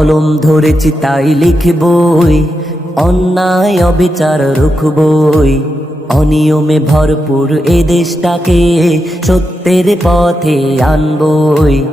কলম ধরেছি, তাই লিখবই। অন্যায় অবিচার রুখবই। অনিয়মে ভরপুর এ দেশটাকে সত্যের পথে আনবই।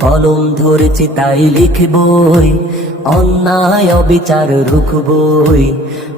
কলম ধরেছি, তাই লিখবই। অন্যায় অবিচার রুখবই।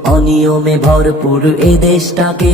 অনিয়মে ভরপুর এ দেশটাকে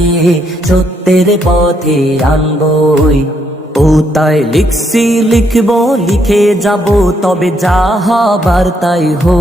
সত্যের পথে আনবই। তাই লিখছি, লিখব, লিখে যাব, তবে যা হবার তাই হো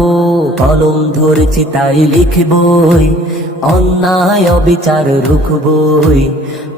কলম ধরেছি, তাই লিখবই, অন্যায় অবিচার রুখবই।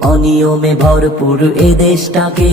অনিয়মে ভরপুর এ দেশটাকে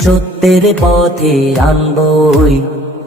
সত্যের পথে আনবই।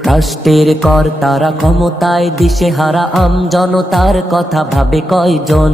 রাষ্ট্রের কর তারা ক্ষমতায় দিশে হারা আম জনতার কথা ভাবে কয়জন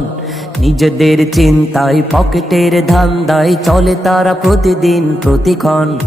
নিজেদের চিন্তায়, পকেটের ধান্দায় চলে তারা প্রতিদিন প্রতিক্ষণ।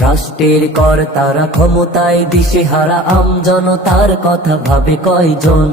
রাষ্ট্রের কর তারা ক্ষমতায় দিশে হারা আম জনতার কথা ভাবে কয়জন।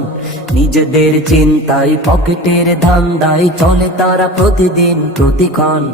নিজেদের চিন্তায়, পকেটের ধান্দায় চলে তারা প্রতিদিন প্রতিক্ষণ।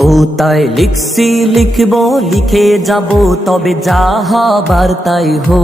ও তাই লিখছি, লিখব, লিখে যাব, তবে যাহা হবার তাই হো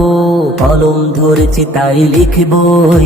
কলম ধরেছি তাই লিখবই।